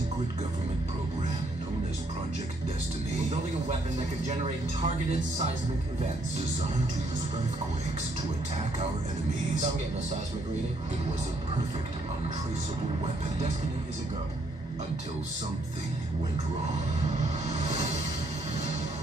secret government program known as Project Destiny. We're building a weapon that can generate targeted seismic events. Designed to use earthquakes to attack our enemies. I'm getting a seismic reading. It was a perfect, untraceable weapon. Destiny is a go. Until something went wrong.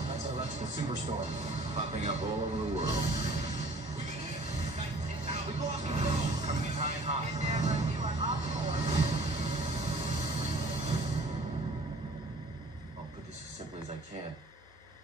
That's an electrical superstorm. Popping up all over the world. We've lost control. Coming in high and hot.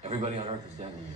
Everybody on Earth is dead to you.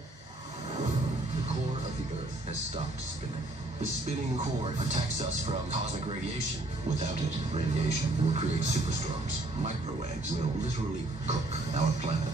The core of the Earth has stopped spinning. The spinning core protects us from cosmic radiation. Without it, radiation will create superstorms. Microwaves will literally cook our planet.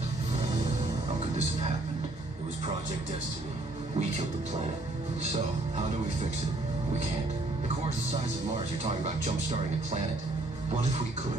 How could this have happened? It was Project Destiny. We killed the planet. So, how do we fix it? We can't. The core is the size of Mars. You're talking about jump-starting a planet. What if we could?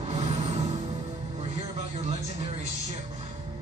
We're here about your legendary ship.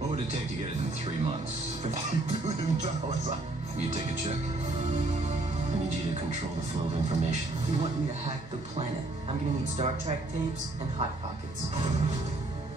What would it take to get it in three months? Fifty billion dollars. You take a check? I need you to control the flow of information. You want me to hack the planet? I'm gonna need Star Trek tapes and Hot Pockets.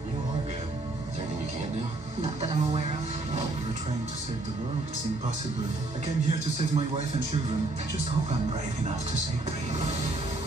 You are good. Is there anything you can't do? Not that I'm aware of. You're trying to save the world. It's impossible. I came here to save my wife and children. I just hope I'm brave enough to save three.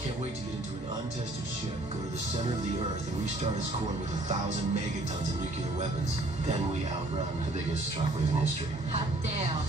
I can't wait to get into an untested ship, go to the center of the Earth, and restart its core with a thousand megatons of nuclear weapons. Then we outrun the biggest shockwave in history. Hot damn.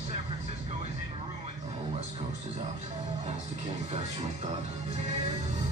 San Francisco is in ruins. The whole West Coast is out, and it's decaying faster than I thought.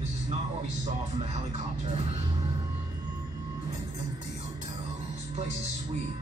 This is not what we saw from the helicopter. An empty hotel. This place is sweet.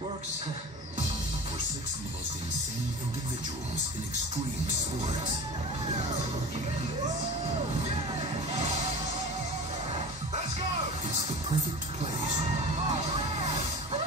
Works. For six of the most insane individuals in extreme sports. Let's go! It's the perfect place oh,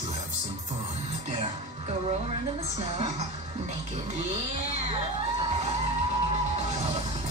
to have some fun. There. Go roll around in the snow. naked. Yeah!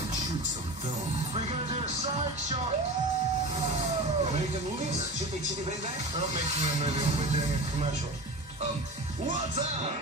and shoot some film. We're gonna do a side shot. Making movies? Chippy chippy bang bang? We're not making a movie. We're doing a commercial. Um, what's up?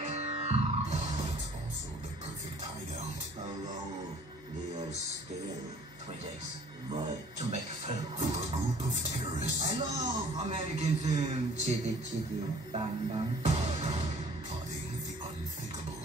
But it's also the perfect hideout How long do you stay? Three days. Why? To make a film. for a group of terrorists I love American film. Chitty chitty bang bang. Plotting the unthinkable.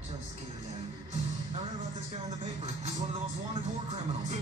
Just kill them. I read about this guy in the paper. He's one of the most wanted war criminals.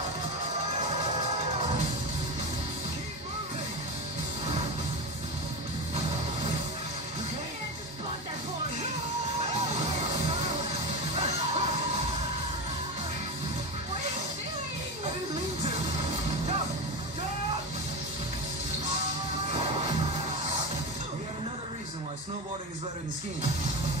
Is better than skiing.